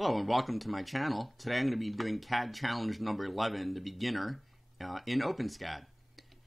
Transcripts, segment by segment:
Hello and welcome to my channel. Today I'm going to be doing CAD challenge number 11, the beginner, uh, in OpenSCAD.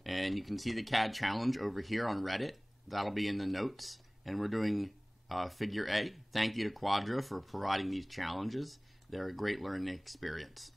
And you can see the CAD challenge over here on Reddit. That'll be in the notes. And we're doing uh, figure A. Thank you to Quadra for providing these challenges. They're a great learning experience.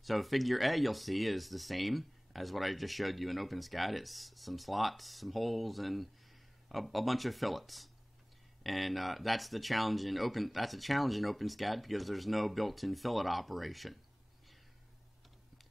So figure A you'll see is the same as what I just showed you in OpenSCAD. It's some slots, some holes, and a, a bunch of fillets and uh, that's the challenge in open that's a challenge in OpenSCAD because there's no built-in fillet operation.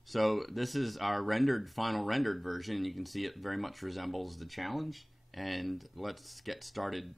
So this is our rendered final rendered version. You can see it very much resembles the challenge and let's get started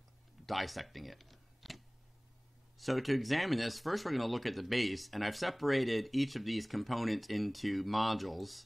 dissecting it. So to examine this, first we're going to look at the base and I've separated each of these components into modules.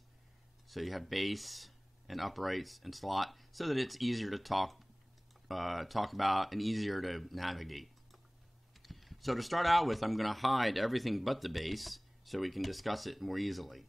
So you have base and uprights and slot so that it's easier to talk uh, talk about and easier to navigate. So to start out with, I'm going to hide everything but the base so we can discuss it more easily.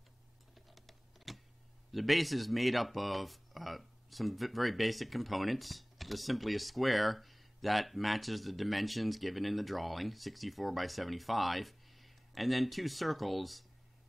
The base is made up of uh, some very basic components, just simply a square that matches the dimensions given in the drawing, 64 by 75, and then two circles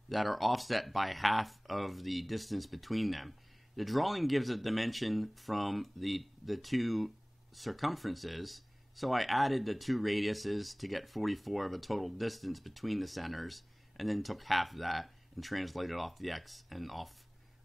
that are offset by half of the distance between them. The drawing gives a dimension from the, the two circumferences. So I added the two radiuses to get 44 of a total distance between the centers, and then took half of that and translated off the x and off,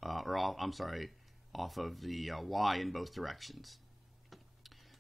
uh, or off, I'm sorry, off of the uh, y in both directions.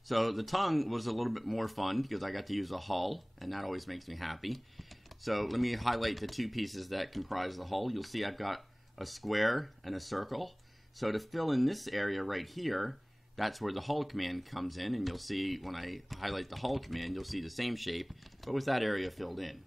So the tongue was a little bit more fun because I got to use a hull, and that always makes me happy. So let me highlight the two pieces that comprise the hull. You'll see I've got a square and a circle. So to fill in this area right here, that's where the hull command comes in and you'll see when I highlight the hull command you'll see the same shape but with that area filled in.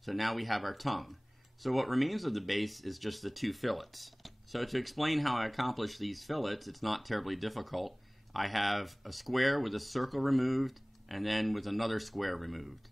So now we have our tongue. So what remains of the base is just the two fillets. So to explain how I accomplish these fillets it's not terribly difficult. I have a square with a circle removed and then with another square removed.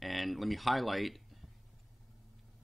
And let me highlight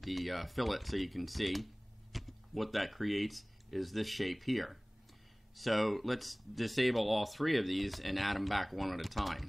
the uh, fillet so you can see what that creates is this shape here. So let's disable all three of these and add them back one at a time.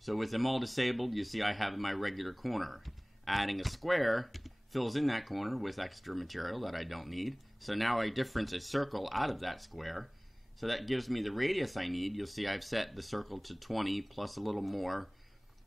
So with them all disabled, you see I have my regular corner. Adding a square fills in that corner with extra material that I don't need. So now I difference a circle out of that square. So that gives me the radius I need. You'll see I've set the circle to 20 plus a little more,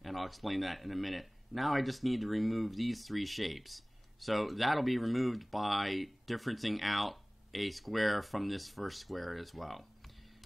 and I'll explain that in a minute. Now I just need to remove these three shapes. So that'll be removed by differencing out a square from this first square as well.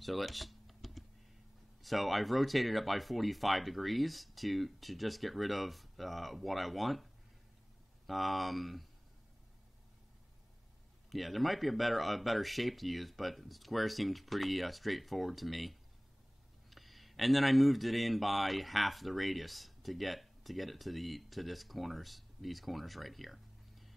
So let's so I've rotated it by 45 degrees to to just get rid of uh, what I want. Um, yeah, there might be a better a better shape to use, but the square seemed pretty uh, straightforward to me. And then I moved it in by half the radius to get to get it to the to this corners these corners right here.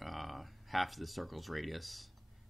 Uh, half the circle's radius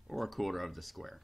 or a quarter of the square.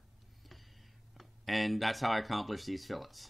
And that's how I accomplish these fillets.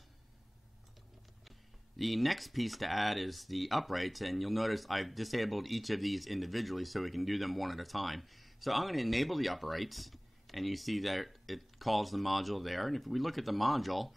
The next piece to add is the uprights, and you'll notice I've disabled each of these individually so we can do them one at a time. So I'm going to enable the uprights, and you see that it calls the module there. And if we look at the module,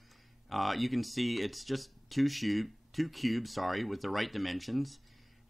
uh, you can see it's just two, shoe, two cubes, sorry, with the right dimensions.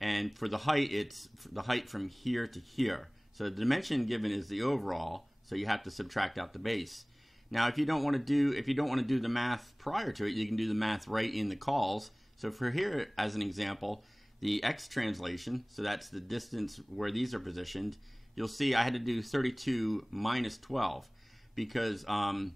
And for the height, it's the height from here to here. So the dimension given is the overall, so you have to subtract out the base. Now, if you don't want to do if you don't want to do the math prior to it, you can do the math right in the calls. So for here, as an example, the x translation, so that's the distance where these are positioned, you'll see I had to do 32 minus 12 because um,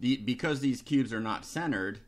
the because these cubes are not centered,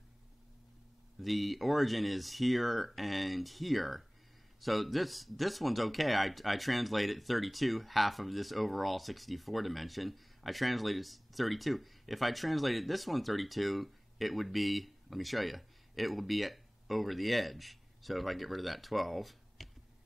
the origin is here and here. So this this one's okay. I, I translated 32, half of this overall 64 dimension. I translated 32. If I translated this one 32, it would be, let me show you, it will be at, over the edge. So if I get rid of that 12,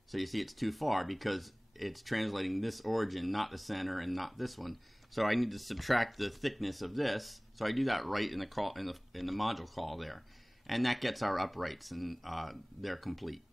so you see it's too far because it's translating this origin, not the center and not this one. So I need to subtract the thickness of this. So I do that right in the call in the in the module call there, and that gets our uprights and uh, they're complete.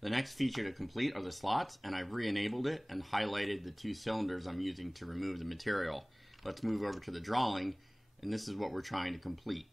The next feature to complete are the slots, and I've re-enabled it and highlighted the two cylinders I'm using to remove the material. Let's move over to the drawing, and this is what we're trying to complete.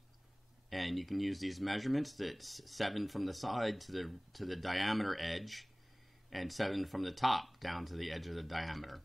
and you can use these measurements. That's seven from the side to the to the diameter edge, and seven from the top down to the edge of the diameter.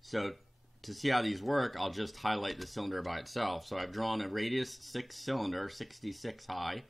So to see how these work, I'll just highlight the cylinder by itself. So I've drawn a radius 6 cylinder, 66 high,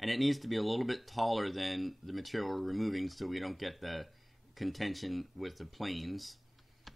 and it needs to be a little bit taller than the material we're removing so we don't get the contention with the planes.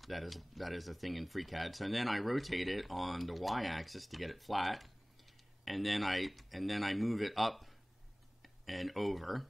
That is, that is a thing in FreeCAD. So and then I rotate it on the y-axis to get it flat, and then I and then I move it up and over.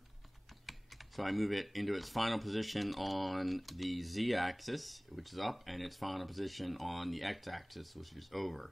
So I move it into its final position on the z-axis, which is up, and its final position on the x-axis, which is over.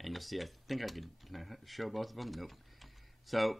And you'll see, I think I could, can I show both of them? Nope. So,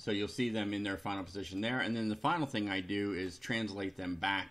so you'll see them in their final position there. And then the final thing I do is translate them back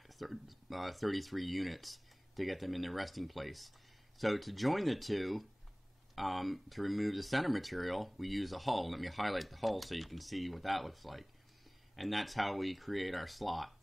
uh, 33 units to get them in their resting place. So to join the two, um, to remove the center material, we use a hull. Let me highlight the hull so you can see what that looks like and that's how we create our slot.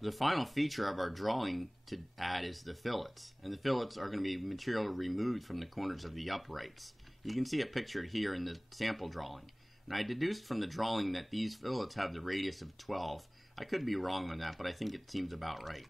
The final feature of our drawing to add is the fillets, and the fillets are going to be material removed from the corners of the uprights. You can see it pictured here in the sample drawing. And I deduced from the drawing that these fillets have the radius of 12. I could be wrong on that, but I think it seems about right.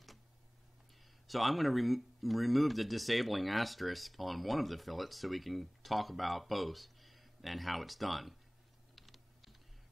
So I'm going to rem remove the disabling asterisk on one of the fillets so we can talk about both and how it's done.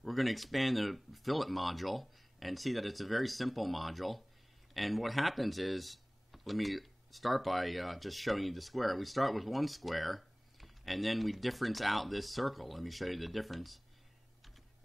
We're going to expand the fillet module and see that it's a very simple module. And what happens is, let me start by uh, just showing you the square. We start with one square, and then we difference out this circle. Let me show you the difference.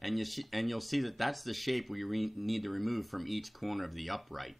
And, you and you'll see that that's the shape we need to remove from each corner of the upright.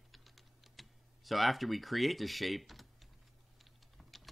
So after we create the shape,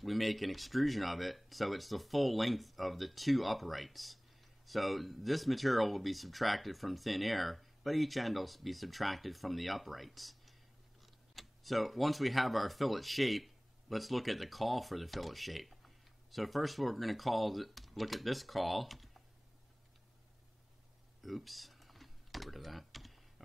we make an extrusion of it so it's the full length of the two uprights. So this material will be subtracted from thin air, but each end will be subtracted from the uprights. So once we have our fillet shape, let's look at the call for the fillet shape. So first we're going to call look at this call. Oops, get rid of that.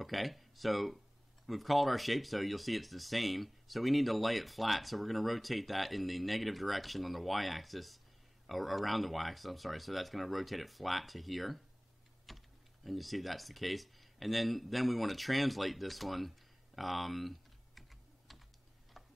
Okay, so we've called our shape, so you'll see it's the same. So we need to lay it flat, so we're going to rotate that in the negative direction on the y-axis or around the y-axis, I'm sorry. So that's going to rotate it flat to here. And you see that's the case. And then, then we want to translate this one um,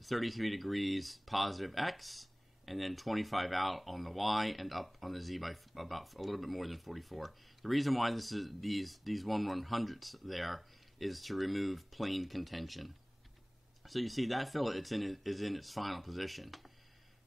33 degrees positive x and then 25 out on the y and up on the z by about a little bit more than 44. The reason why this is these these 1 100ths there is to remove plane contention. So you see that fillet it's in is in its final position.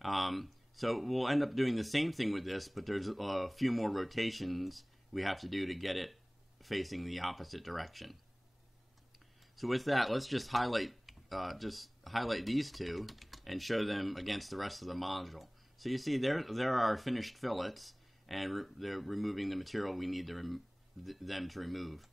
Um, so we'll end up doing the same thing with this, but there's a few more rotations we have to do to get it facing the opposite direction. So with that, let's just highlight uh, just highlight these two and show them against the rest of the module. So you see there there are finished fillets, and re they're removing the material we need to th them to remove.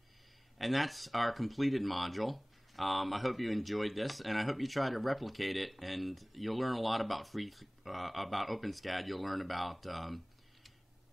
And that's our completed module. Um, I hope you enjoyed this, and I hope you try to replicate it, and you'll learn a lot about free uh, about OpenSCAD. You'll learn about um,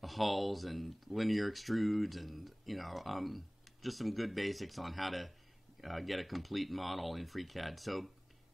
hulls and linear extrudes, and you know um, just some good basics on how to uh, get a complete model in FreeCAD. So,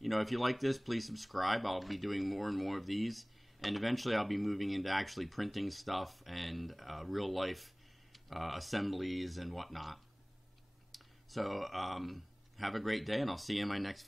you know, if you like this, please subscribe. I'll be doing more and more of these, and eventually I'll be moving into actually printing stuff and uh, real life uh, assemblies and whatnot. So. Um, have a great day, and I'll see you in my next